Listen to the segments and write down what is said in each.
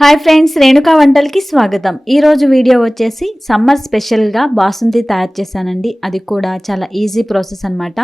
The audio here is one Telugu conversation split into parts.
హాయ్ ఫ్రెండ్స్ రేణుకా వంటలకి స్వాగతం. ఈరోజు వీడియో వచ్చేసి సమ్మర్ స్పెషల్గా బాసుంది తయారు చేశానండి. అది కూడా చాలా ఈజీ ప్రాసెస్ అనమాట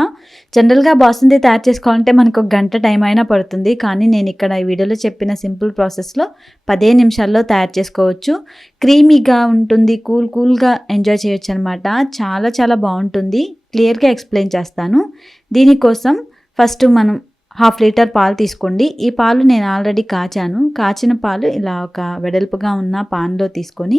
జనరల్గా బాసుంది తయారు చేసుకోవాలంటే మనకు ఒక గంట టైం అయినా పడుతుంది. కానీ నేను ఇక్కడ ఈ వీడియోలో చెప్పిన సింపుల్ ప్రాసెస్లో పదే నిమిషాల్లో తయారు చేసుకోవచ్చు. క్రీమీగా ఉంటుంది కూల్ కూల్గా ఎంజాయ్ చేయొచ్చు అనమాట చాలా చాలా బాగుంటుంది. క్లియర్గా ఎక్స్ప్లెయిన్ చేస్తాను. దీనికోసం ఫస్ట్ మనం హాఫ్ లీటర్ పాలు తీసుకోండి. ఈ పాలు నేను ఆల్రెడీ కాచాను. కాచిన పాలు ఇలా ఒక వెడల్పుగా ఉన్న పాన్లో తీసుకొని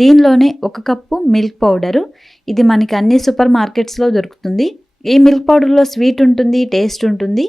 దీనిలోనే ఒక కప్పు మిల్క్ పౌడరు. ఇది మనకి అన్ని సూపర్ మార్కెట్స్లో దొరుకుతుంది. ఈ మిల్క్ పౌడర్లో స్వీట్ ఉంటుంది టేస్ట్ ఉంటుంది.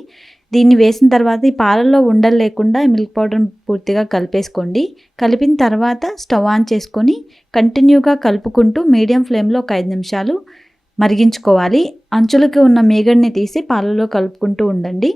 దీన్ని వేసిన తర్వాత ఈ పాలల్లో ఉండలు లేకుండా మిల్క్ పౌడర్ పూర్తిగా కలిపేసుకోండి. కలిపిన తర్వాత స్టవ్ ఆన్ చేసుకొని కంటిన్యూగా కలుపుకుంటూ మీడియం ఫ్లేమ్లో ఒక ఐదు నిమిషాలు మరిగించుకోవాలి. అంచులకి ఉన్న మేగడిని తీసి పాలలో కలుపుకుంటూ ఉండండి.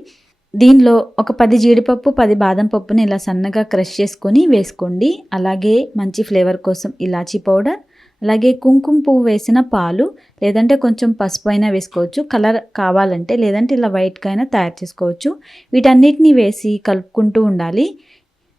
దీనిలో ఒక పది జీడిపప్పు పది బాదం పప్పుని ఇలా సన్నగా క్రష్ చేసుకొని వేసుకోండి. అలాగే మంచి ఫ్లేవర్ కోసం ఇలాచీ పౌడర్ అలాగే కుంకుమ పువ్వు వేసిన పాలు లేదంటే కొంచెం పసుపు అయినా వేసుకోవచ్చు. కలర్ కావాలంటే లేదంటే ఇలా వైట్గా అయినా తయారు చేసుకోవచ్చు. వీటన్నిటిని వేసి కలుపుకుంటూ ఉండాలి.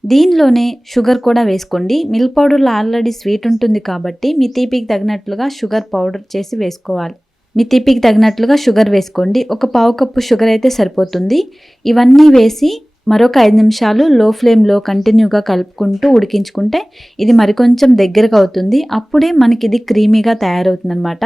దీనిలోనే షుగర్ కూడా వేసుకోండి. మిల్క్ పౌడర్లో ఆల్రెడీ స్వీట్ ఉంటుంది కాబట్టి మీ తీపికి తగినట్లుగా షుగర్ పౌడర్ చేసి వేసుకోవాలి. మీ తీపికి తగినట్లుగా షుగర్ వేసుకోండి. ఒక పావు కప్పు షుగర్ అయితే సరిపోతుంది. ఇవన్నీ వేసి మరొక ఐదు నిమిషాలు లో ఫ్లేమ్లో కంటిన్యూగా కలుపుకుంటూ ఉడికించుకుంటే ఇది మరికొంచెం దగ్గరకు అవుతుంది. అప్పుడే మనకి ఇది క్రీమీగా తయారవుతుంది అనమాట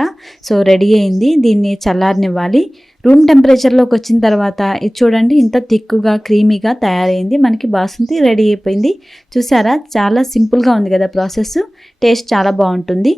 సో రెడీ అయింది. దీన్ని చల్లారనివ్వాలి. రూమ్ టెంపరేచర్లోకి వచ్చిన తర్వాత ఇది చూడండి ఇంత థిక్గా క్రీమీగా తయారైంది. మనకి బాసుంతి రెడీ అయిపోయింది. చూసారా? చాలా సింపుల్గా ఉంది కదా ప్రాసెస్. టేస్ట్ చాలా బాగుంటుంది.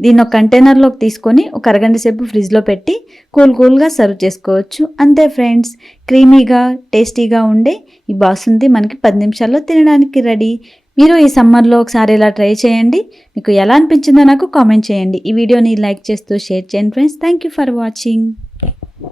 దీన్ని ఒక కంటైనర్లోకి తీసుకొని ఒక అరగంట సేపు ఫ్రిడ్జ్లో పెట్టి కూల్ కూల్గా సర్వ్ చేసుకోవచ్చు. అంతే ఫ్రెండ్స్ క్రీమీగా టేస్టీగా ఉండే ఈ బాసుంది మనకి పది నిమిషాల్లో తినడానికి రెడీ మీరు ఈ సమ్మర్లో ఒకసారి ఇలా ట్రై చేయండి. మీకు ఎలా అనిపించిందో నాకు కామెంట్ చేయండి. ఈ వీడియోని లైక్ చేస్తూ షేర్ చేయండి friends thank you for watching